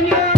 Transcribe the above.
yeah